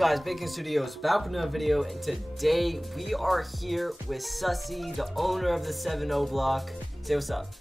guys, Bacon Studios, back with another video, and today we are here with Sussy, the owner of the 7-0 block. Say what's up.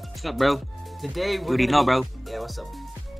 What's up, bro? Today we're do you gonna know, be- bro? Yeah, what's up?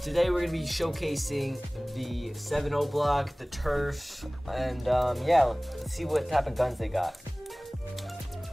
Today we're gonna be showcasing the 7-0 block, the turf, and um, yeah, let's see what type of guns they got.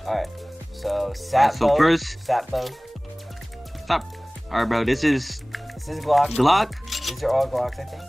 Alright, so Satbo. so first- Satbo. Stop. Alright, bro. This is This is Glock. Glock, These are all Glocks, I think.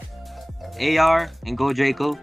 AR, and Go Draco.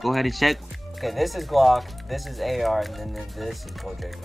Go ahead and check. Okay, this is Glock, this is AR, and then, this is Gold Draco.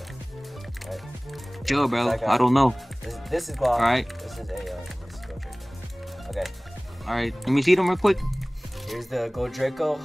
Right? Chill, bro. I don't know. This, this is Glock. Alright. This is AR. This is Gold Draco. Okay, Alright, let me see them real quick. here's the Gold Draco,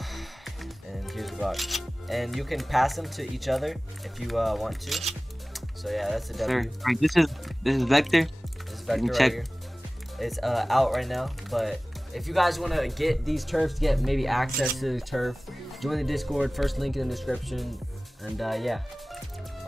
and here's the Glock. And you can pass them to each other if you uh, want to. So yeah, that's the. W. Alright, this is this is Vector. This is Vector right check. here. It's uh, out right now, but if you guys want to get these turfs, get maybe access to the turf, join the Discord. First link in the description, and uh, yeah.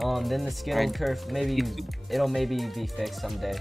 Um, then the skin on Alright. curve, maybe it'll maybe be fixed someday.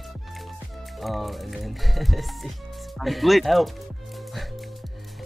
Um, and then the seats. Alright, Lit. Help.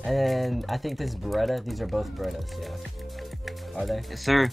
and then I think this is Beretta. These are both Berettas, yeah. Are they? Yes, sir.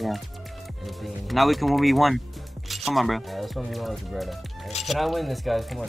Yeah. Anything? Now we can 1v1. Come on, bro. Alright, let's one v one with the Beretta. Alright. Can I win this, guys? Come on.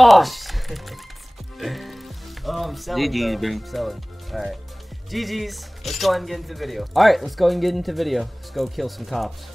Oh shit! oh, I'm selling. GG's, bro. I'm selling. All right. GG's. Let's go ahead and get into video. All right, let's go ahead and get into video. Let's go kill some cops.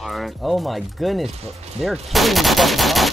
Alright. Oh my goodness, bro. they're killing these fucking cops.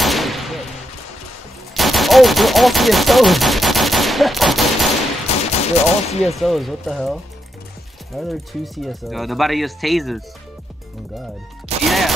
Oh, they're all CSOs. they're all CSOs. What the hell? Why are there two CSOs? Yo, they're about to use tasers. Oh god. Yeah.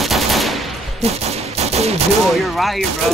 What are you Oh, you're right, bro.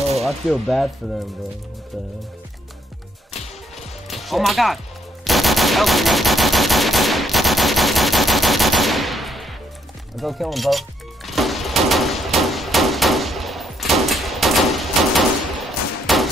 Oh, I feel bad for them, bro. What the hell? Oh my god. Help me, bro. I'll go kill them both.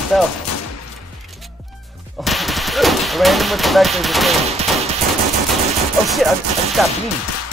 So. Random with the vectors. Oh shit, I, I just got beamed.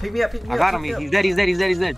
Pick me up, pick me I up. got him. me up. He's dead. He's dead. He's dead. He's dead.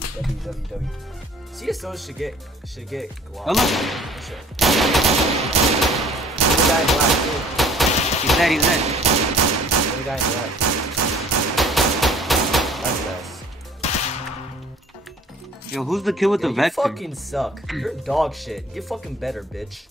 www. CSOs should get should get Glock. Oh, look. They should. The guy in black too. He's dead. He's dead. The guy in black. That's nice. Yo, who's the kid with Yo, the you vector? fucking suck. You're dog shit. Get fucking better, bitch.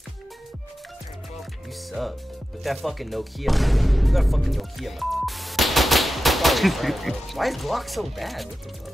You suck. With that fucking Nokia. You got a fucking Nokia. friend. Why is Glock so bad? What the fuck?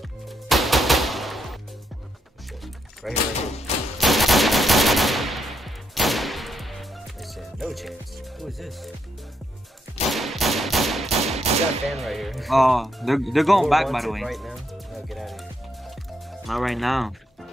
Right here, right here. Listen, no chance. Who is this? You got a fan right here. Oh, they're they're going back by the way. Right now. No, get out of here. Not right now. Oh,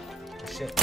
shit.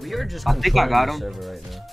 We are just I think I got him. server right now.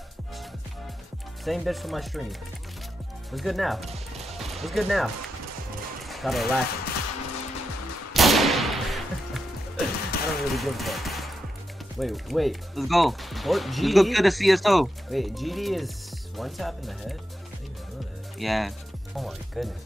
Same bitch from my stream. What's good now? What's good now? Got her laughing. I don't really give a fuck. Wait, wait. Let's go. What? Let's go kill the GD? CSO. Wait, GD is one tap in the head? I didn't even know that. Yeah, Oh my goodness.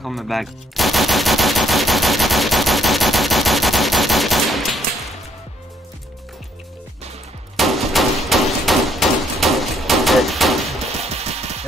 coming back.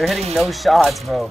They're hitting no shots, bro.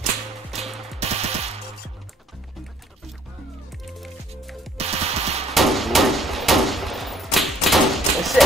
Oh shit.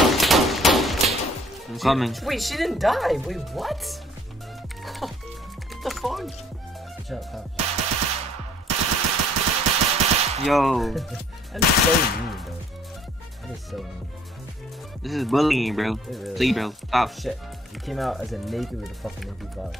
I'm coming. Wait, she didn't die. Wait, what? what the fuck? Good job, Pop. Yo, That is so mean, bro. That is so mean. this is bullying, bro. It really Please, is. bro, stop. Shit. You came out as a naked with a fucking MP5.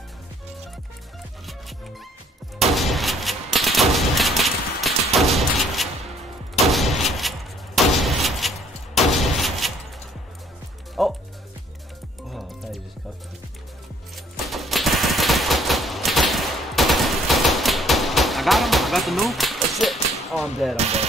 Oh shit! Oh, I'm dead. I'm dead.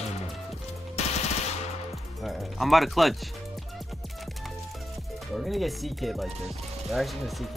I'm dead. Alright, alright. I'm about to clutch. We're gonna get CK like this. They're actually gonna CK.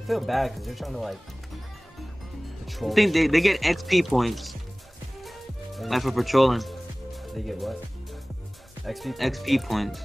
I feel bad because they're trying to like patrol. I think they, they get XP points They- like for patrolling. They get what? XP. points? XP points.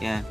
Yeah.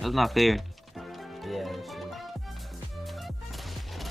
That's not fair. Yeah, that's true.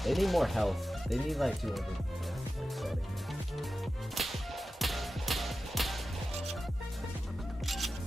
They need more health. They need like 200.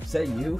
Is that you?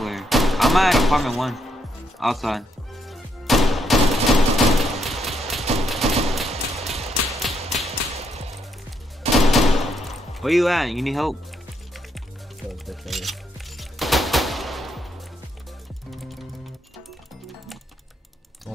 Where? I'm at apartment one. Outside. Where you at? You need help?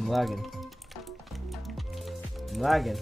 I'm lagging. I'm lagging.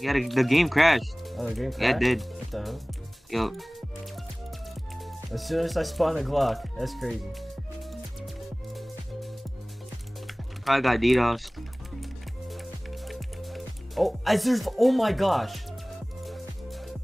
Yeah, the, the game crashed. Oh, the game Yeah, it did. What the hell? Yo, As soon as I spawn a Glock, that's crazy. probably got DDoS. Oh, as there's, oh my gosh.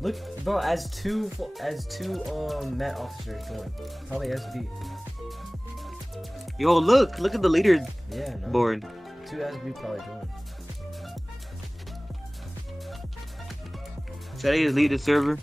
Look, bro, as two, as two, um, Met officers join. Probably SB. Yo, look, look at the leader Yeah, no. board. Two SB probably join. Should I just the server?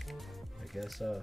I guess, uh.